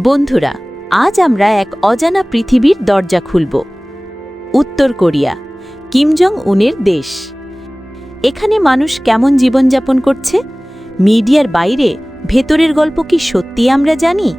বন্ধুরা, আজ আমরা এক অজানা পৃথিবীর দরজা খুলব। উত্তর কোরিয়া, কিম জং উনের দেশ। এখানে মানুষ কেমন জীবনযাপন করছে? মিডিয়ার বাইরে ভেতরের গল্প কি সত্যি আমরা জানি?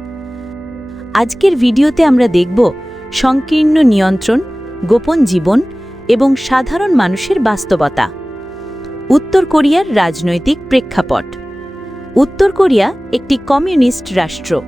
আজকের ভিডিওতে আমরা দেখব সংকীর্ণ নিয়ন্ত্রণ, গোপন জীবন এবং সাধারণ মানুষের বাস্তবতা। উত্তর কোরিয়ার রাজনৈতিক প্রেক্ষাপট। উত্তর কোরিয়া একটি কমিউনিস্ট রাষ্ট্র।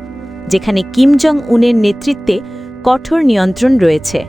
যেখানে কিম জং উনের নেতৃত্বে কঠোর নিয়ন্ত্রণ রয়েছে।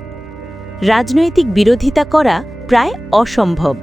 রাজনৈতিক বিরোধিতা করা প্রায় অসম্ভব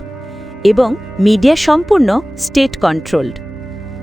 এবং মিডিয়া সম্পূর্ণ স্টেট কন্ট্রোলড।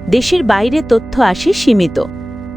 দেশের বাইরে তথ্য আসে সীমিত,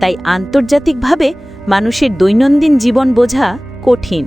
তাই আন্তর্জাতিকভাবে মানুষের দৈনন্দিন জীবন বোঝা কঠিন।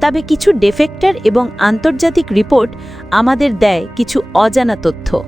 তবে কিছু ডেফেক্টার এবং আন্তর্জাতিক রিপোর্ট আমাদের দেয় কিছু অজানা তথ্য।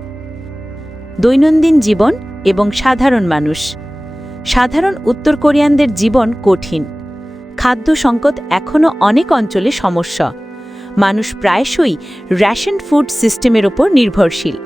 দৈনন্দিন জীবন এবং সাধারণ মানুষ। সাধারণ উত্তর কোরিয়ানদের জীবন কঠিন। খাদ্য সংকট এখনও অনেক অঞ্চলে সমস্যা। মানুষ প্রায়শই রেশন ফুড সিস্টেমের ওপর নির্ভরশীল।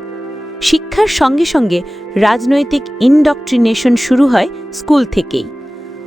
শিক্ষার সঙ্গে সঙ্গে রাজনৈতিক ইনডক্ট্রিনেশন শুরু হয় স্কুল থেকেই।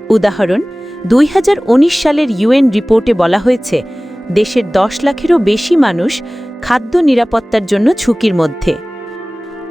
উদাহরণ, দুই হাজার উনিশ সালের ইউএন রিপোর্টে বলা হয়েছে, দেশের দশ লাখেরও বেশি মানুষ খাদ্য নিরাপত্তার জন্য ঝুঁকির মধ্যে।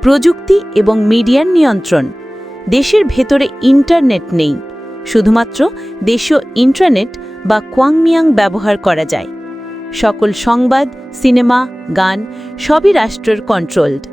প্রযুক্তি এবং মিডিয়ার নিয়ন্ত্রণ। দেশের ভেতরে ইন্টারনেট নেই। শুধুমাত্র দেশীয় ইন্টারনেট বা কোয়াংমিয়াং ব্যবহার করা যায়। সকল সংবাদ, সিনেমা, গান সবই রাষ্ট্রের কন্ট্রোলড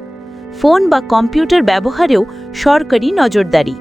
ফোন বা কম্পিউটার ব্যবহারেও সরকারি নজরদারি।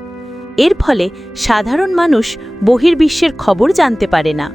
এর ফলে সাধারণ মানুষ বহির্বিশ্বের খবর জানতে পারে না।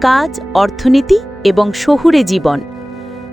কাজ, অর্থনীতি এবং শহুরে জীবন।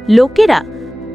লোকেরা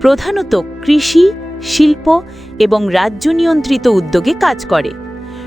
প্রধানত কৃষি, শিল্প এবং রাজ্য নিয়ন্ত্রিত উদ্যোগে কাজ করে।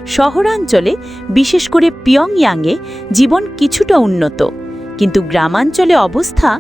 শহরাঞ্চলে, বিশেষ করে পিয়ংয়াংয়ে জীবন কিছুটা উন্নত, কিন্তু গ্রামাঞ্চলে অবস্থা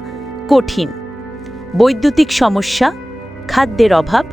কঠিন। বৈদ্যুতিক সমস্যা, খাদ্যের অভাব,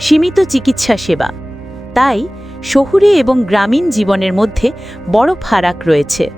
সীমিত চিকিৎসা সেবা। তাই শহুরে এবং গ্রামীণ জীবনের মধ্যে বড় ফারাক রয়েছে।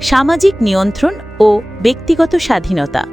সামাজিক নিয়ন্ত্রণ ও ব্যক্তিগত স্বাধীনতা।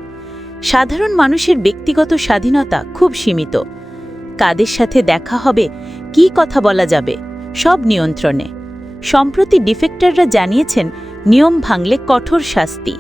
সাধারণ মানুষের ব্যক্তিগত স্বাধীনতা খুব সীমিত। কাদের সাথে দেখা হবে, কি কথা বলা যাবে, সব নিয়ন্ত্রণে। সম্প্রতি ডিফেক্টররা জানিয়েছেন, নিয়ম ভাঙলে কঠোর শাস্তি।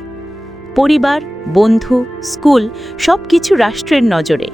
পরিবার, বন্ধু, স্কুল সব কিছু রাষ্ট্রের নজরে।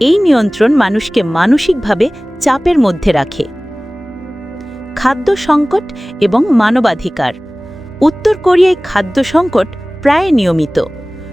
এই নিয়ন্ত্রণ মানুষকে মানসিকভাবে চাপের মধ্যে রাখে। খাদ্য সংকট এবং মানবাধিকার। উত্তর কোরিয়ায় খাদ্য সংকট প্রায় নিয়মিত।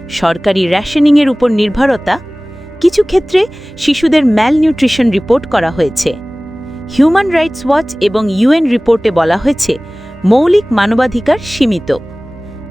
সরকারি রেশনিংয়ের উপর নির্ভরতা কিছু ক্ষেত্রে শিশুদের ম্যালনিউট্রিশন রিপোর্ট করা হয়েছে। হিউম্যান রাইটস ওয়াচ এবং ইউএন রিপোর্টে বলা হয়েছে, মৌলিক মানবাধিকার সীমিত।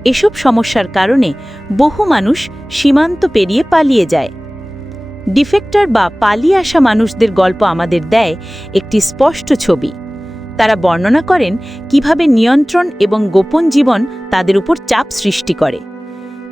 এসব সমস্যার কারণে বহু মানুষ সীমান্ত পেরিয়ে পালিয়ে যায়। ডিফেক্টর বা পালিয়ে আসা মানুষদের গল্প আমাদের দেয় একটি স্পষ্ট ছবি। তারা বর্ণনা করেন কীভাবে নিয়ন্ত্রণ এবং গোপন জীবন তাদের উপর চাপ সৃষ্টি করে।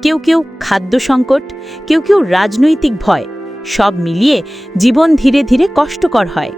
কেউ কেউ খাদ্য সংকট, কেউ কেউ রাজনৈতিক ভয় সব মিলিয়ে জীবন ধীরে ধীরে কষ্টকর হয়।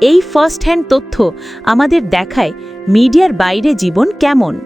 এই ফার্স্ট হ্যান্ড তথ্য আমাদের দেখায় মিডিয়ার বাইরে জীবন কেমন?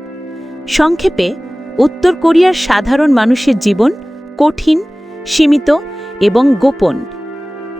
সংক্ষেপে, উত্তর কোরিয়ার সাধারণ মানুষের জীবন কঠিন, সীমিত এবং গোপন।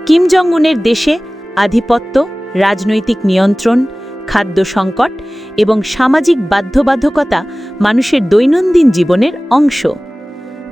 কিম জং উনের দেশে আধিপত্য, রাজনৈতিক নিয়ন্ত্রণ, খাদ্য সংকট এবং সামাজিক বাধ্যবাধকতা মানুষের দৈনন্দিন জীবনের অংশ।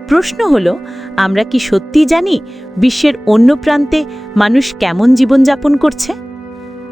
প্রশ্ন হলো, আমরা কি সত্যি জানি বিশ্বের অন্য প্রান্তে মানুষ কেমন জীবনযাপন করছে?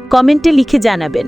কমেন্টে লিখে জানাবেন।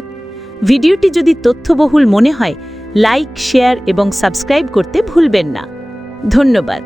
ভিডিওটি যদি তথ্যবহুল মনে হয়, লাইক, শেয়ার এবং সাবস্ক্রাইব করতে ভুলবেন না। ধন্যবাদ।